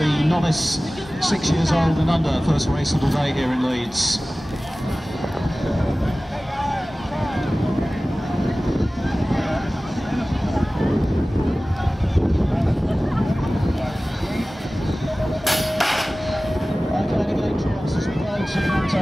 the novice, six years old and under, first race of the day here in Leeds.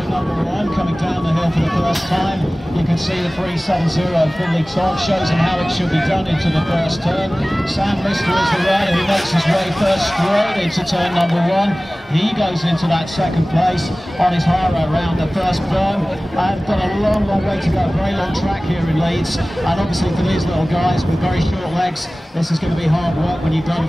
number one coming down the hill for the first time. You can see the 370 Finley Todd shows him how it should be done into the first turn. Sam Lister is the rider who makes his way first straight into turn number one. He goes into that second place on his higher around the first berm. I've got a long, long way to go, very long track here in Leeds. And obviously for these little guys with very short legs, this is going to be hard work when you've done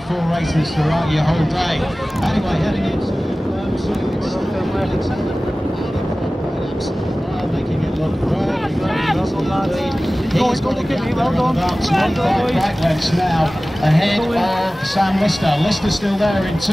four races throughout your whole day. Anyway, heading into berm two, it's making it look He's got to get 25 back lengths now ahead of Sam Lister. Lister still there in two.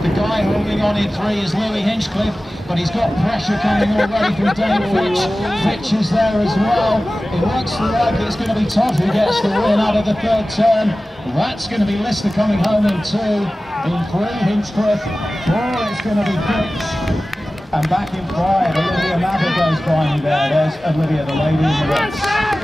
The guy holding on in three is Louis Hinchcliffe, but he's got pressure coming already from Dave Fitch. Fitch is there as well. It looks like it's going to be tough who gets the win out of the third turn. That's going to be Lister coming home in two. In three, Hinchcliffe. Four, it's going to be Fitch. And back in five, Olivia Mather goes by me there. There's Olivia, the lady in the red.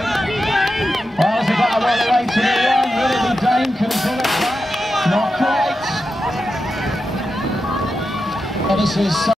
Well, it's about a well away to the end. Willie Dane can pull it back. Not quite. But this is